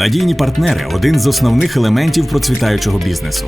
Надійні партнери один з основних елементів процвітаючого бізнесу.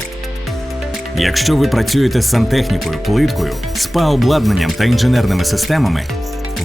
Якщо ви працюєте з сантехнікою, плиткою, спа-обладнанням та інженерними системами,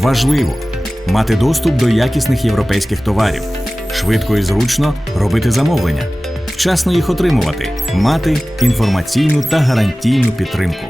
важливо мати доступ до якісних європейських товарів, швидко і зручно робити замовлення, вчасно їх отримувати, мати інформаційну та гарантійну підтримку.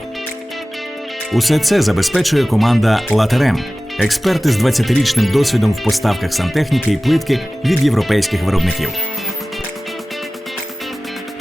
Усе це забезпечує команда Латерем, експерти з 20-річним досвідом в поставках сантехніки і плитки від європейських виробників.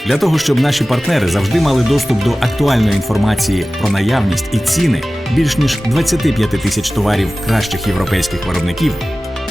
Для того, щоб наші партнери завжди мали доступ до актуальної інформації про наявність і ціни більш ніж 25 тисяч товарів кращих європейських виробників,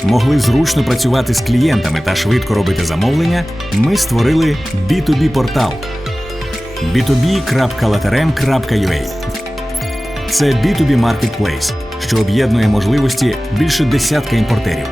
могли зручно працювати з клієнтами та швидко робити замовлення, ми створили B2B портал b2b.laterem.ua. Це B2B Marketplace, що об'єднує можливості більше десятка імпортерів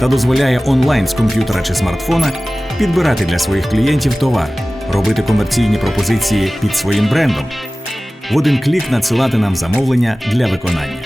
та дозволяє онлайн з комп'ютера чи смартфона підбирати для своїх клієнтів товар, робити комерційні пропозиції під своїм брендом, в один клік надсилати нам замовлення для виконання.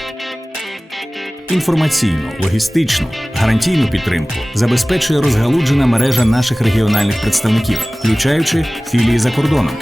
Інформаційну, логістичну, гарантійну підтримку забезпечує розгалуджена мережа наших регіональних представників, включаючи філії за кордоном.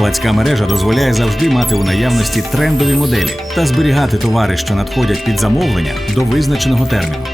Складська мережа дозволяє завжди мати у наявності трендові моделі та зберігати товари, що надходять під замовлення до визначеного терміну.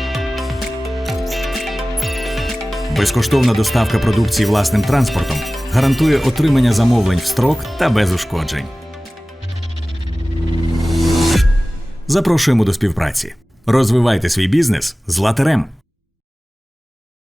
Безкоштовна доставка продукції власним транспортом гарантує отримання замовлень в строк та без ушкоджень. Запрошуємо до співпраці. Розвивайте свій бізнес з латерем.